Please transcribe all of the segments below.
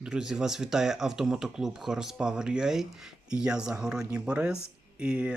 Друзі, вас вітає автомотоклуб Horsepower UA і я Загородній Борис. І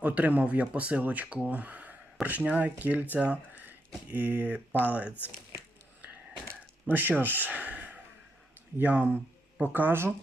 отримав я посилочку поршня, кільця і палець. Ну що ж, я вам покажу.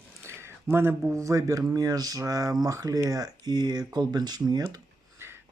У мене був вибір між е, Махле і Колбеншміт.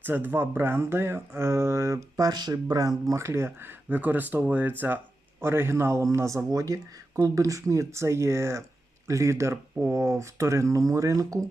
Це два бренди. Е, перший бренд Махле використовується оригіналом на заводі. Колбеншміт це є лідер по вторинному ринку.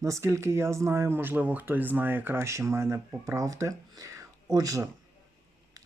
Наскільки я знаю, можливо, хтось знає краще мене, поправте. Отже,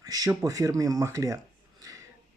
що по фірмі Махле?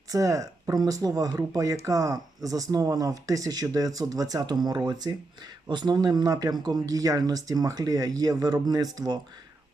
Це промислова група, яка заснована в 1920 році. Основним напрямком діяльності Махле є виробництво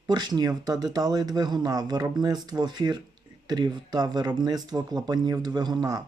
поршнів та деталей двигуна, виробництво фільтрів та виробництво клапанів двигуна.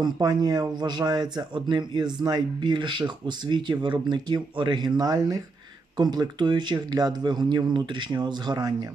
Компанія вважається одним із найбільших у світі виробників оригінальних комплектуючих для двигунів внутрішнього згорання.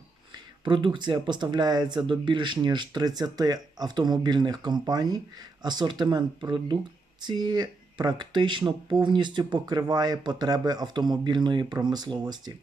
Продукція поставляється до більш ніж 30 автомобільних компаній. Асортимент продукції практично повністю покриває потреби автомобільної промисловості.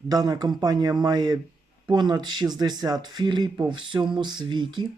Дана компанія має понад 60 філій по всьому світі.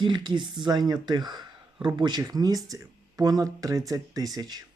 Кількість зайнятих робочих місць понад 30 тисяч.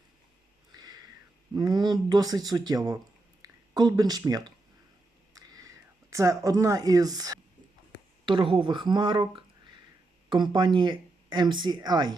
Ну, досить суттєво. Колбеншмет. Це одна із торгових марок компанії MCI.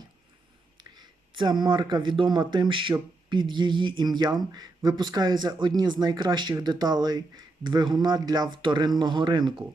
Ця марка відома тим, що під її ім'ям випускаються одні з найкращих деталей двигуна для вторинного ринку.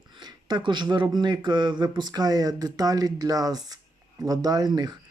Також виробник е, випускає деталі для складальних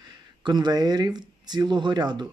конвеєрів цілого ряду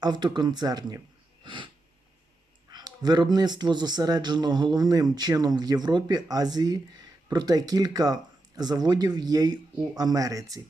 автоконцернів. Виробництво зосереджено головним чином в Європі, Азії, проте кілька заводів є й у Америці.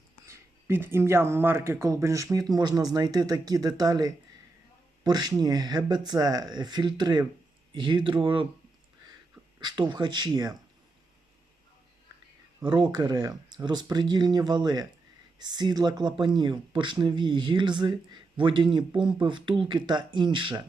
Під ім'ям марки Колбеншміт можна знайти такі деталі поршні, ГБЦ, фільтри, гідроштовхачі, рокери, розпредільні вали, сідла клапанів, поршневі гільзи, водяні помпи, втулки та інше.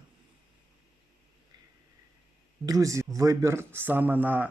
Друзі, вибір саме на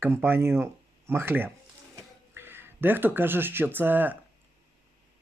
компанію Махле. Дехто каже, що це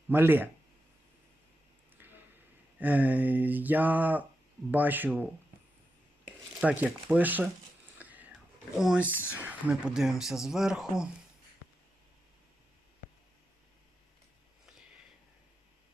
мале. Е, я бачу так, як пише. Ось, ми подивимося зверху.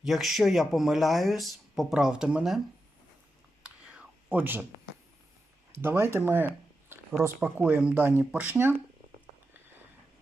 Якщо я помиляюсь, поправте мене. Отже, давайте ми розпакуємо дані поршня,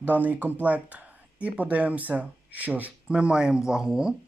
даний комплект, і подивимося, що ж, ми маємо вагу.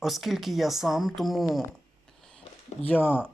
Оскільки я сам, тому я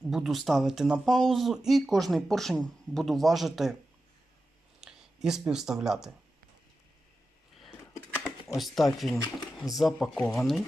буду ставити на паузу і кожний поршень буду важити і співставляти. Ось так він запакований.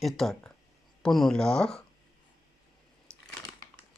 І так, по нулях.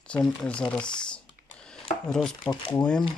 Це зараз розпакуємо.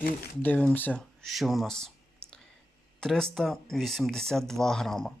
І дивимося, що у нас. 382 грама.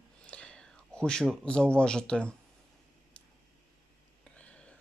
Хочу зауважити,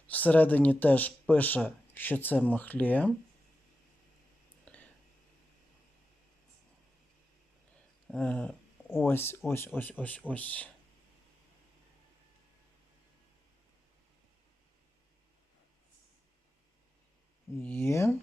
всередині теж пише, що це махлє. Е, Ось, ось, ось, ось, ось. Є.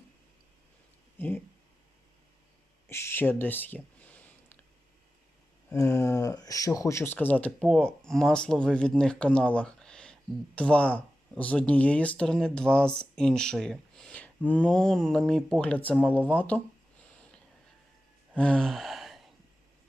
І ще десь є. Е, Що хочу сказати, по масловивідних каналах два з однієї сторони, два з іншої. Ну, на мій погляд, це маловато. Е,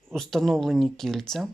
Установлені кільця,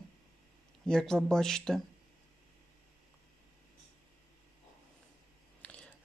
як ви бачите.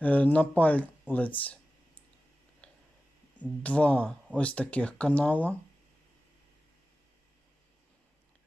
Е, На палець два ось таких канала.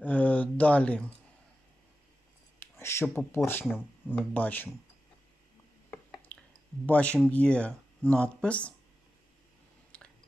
Е, далі, що по поршням ми бачимо? Бачимо є надпис,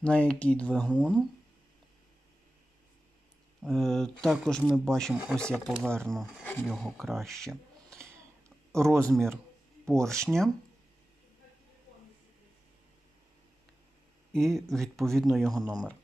на який двигун. Е, також ми бачимо, ось я поверну його краще. Розмір поршня. І відповідно його номер.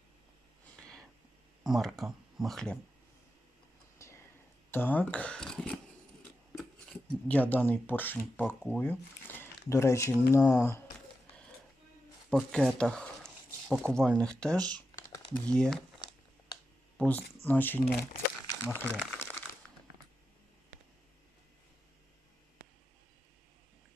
Марка Махле. Так. Я даний поршень пакую. До речі, на пакетах пакувальних теж є позначення Махле.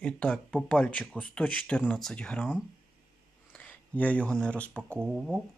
І так, по пальчику 114 грам. Я його не розпаковував.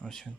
Ось він.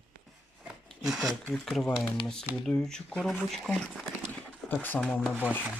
І так, відкриваємо слідуючу коробочку. Так само ми бачимо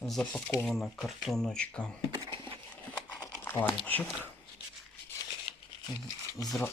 запакована картоночка пальчик.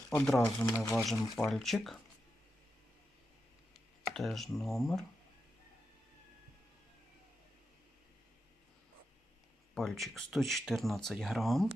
Одразу ми важимо пальчик. Теж номер. Пальчик 114 грам.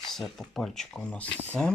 Все по пальчику у нас все.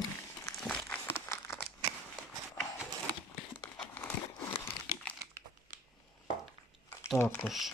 Також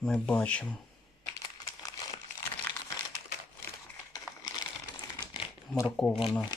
ми бачимо маркована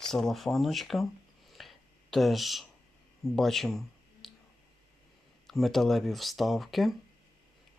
салафаночка. Теж бачимо металеві вставки.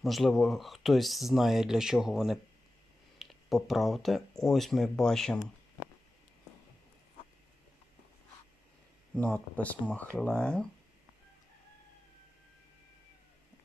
Можливо, хтось знає, для чого вони поправте. Ось ми бачимо надпис Махле.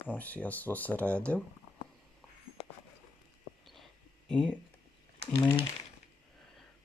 Ось я зосередив. І ми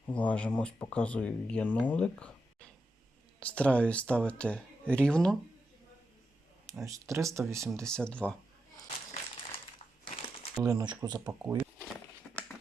важимо, ось показую є нолик. Стараюсь ставити рівно. Ось 382. Линочку запакую.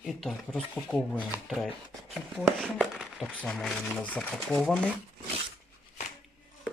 І так, розпаковуємо третій поршень. Так само він у нас запакований.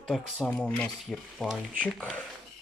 Так само у нас є пальчик.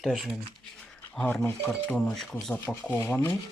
Теж він гарно в картоночку запакований.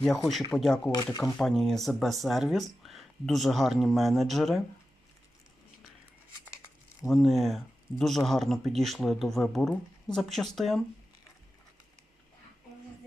Я хочу подякувати компанії ZB Service. Дуже гарні менеджери. Вони дуже гарно підійшли до вибору запчастин.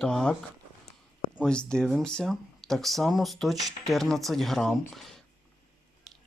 Так. Ось дивимося. Так само 114 грам.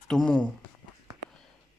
Тому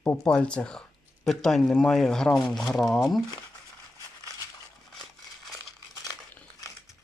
по пальцях питань немає грам в грам.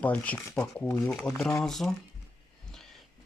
Пальчик пакую одразу.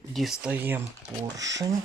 Дістаємо поршень.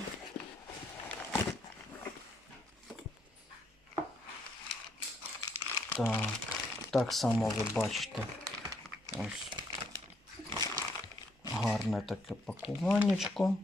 Так, так само ви бачите. Ось гарне таке пакуваннячко.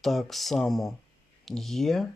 Так само є.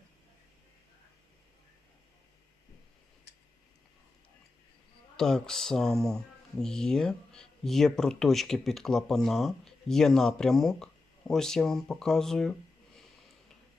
Так само є. Є проточки під клапана, є напрямок. Ось я вам показую,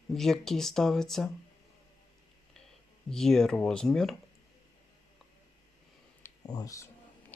в який ставиться. Є розмір. Ось.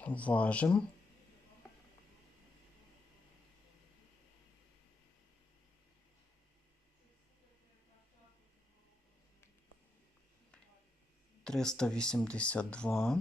Важимо. Триста вісімдесят два.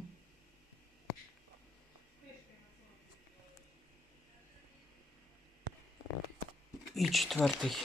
І четвертий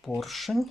поршень.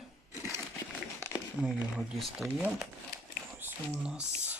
Ми його дістаємо. Ось у нас.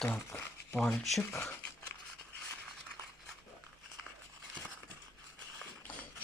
Так, пальчик.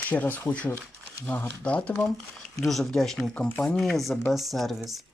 Ще раз хочу нагадати вам, дуже вдячній компанії ZB Service.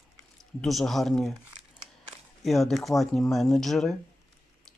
Дуже гарні і адекватні менеджери.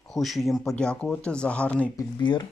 Хочу їм подякувати за гарний підбір.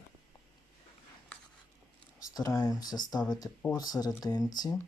Стараємося ставити посерединці.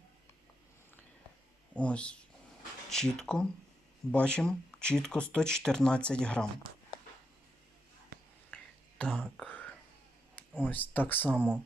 Ось чітко. Бачимо, чітко 114 грам. Так. Ось так само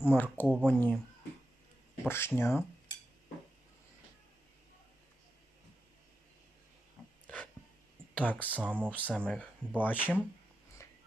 марковані поршня. Так само все ми бачимо.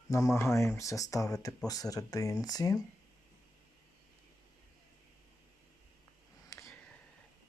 Намагаємося ставити посерединці.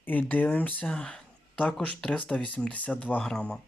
І дивимося також 382 грама.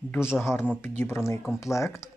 Дуже гарно підібраний комплект.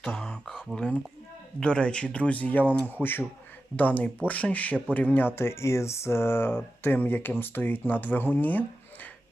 Так, хвилинку. До речі, друзі, я вам хочу даний поршень ще порівняти із е, тим, яким стоїть на двигуні.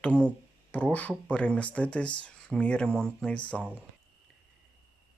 Тому прошу переміститись в мій ремонтний зал.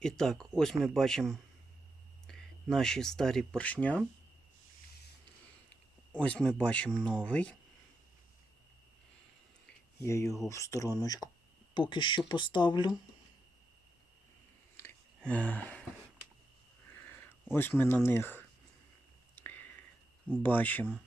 І так, ось ми бачимо наші старі поршня. Ось ми бачимо новий. Я його в стороночку поки що поставлю. Е, Ось ми на них бачимо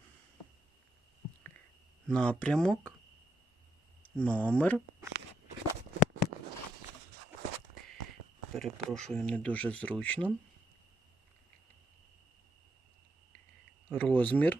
напрямок, номер. Перепрошую, не дуже зручно. Розмір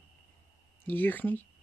їхній.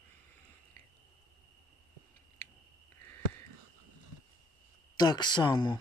Так само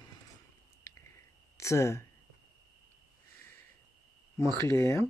це махлея.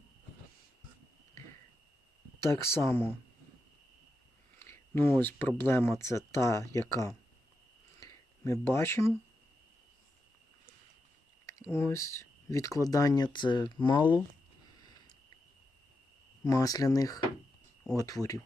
Так само. Ну, ось проблема це та, яка ми бачимо. Ось відкладання це мало масляних отворів.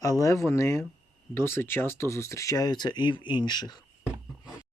Але вони досить часто зустрічаються і в інших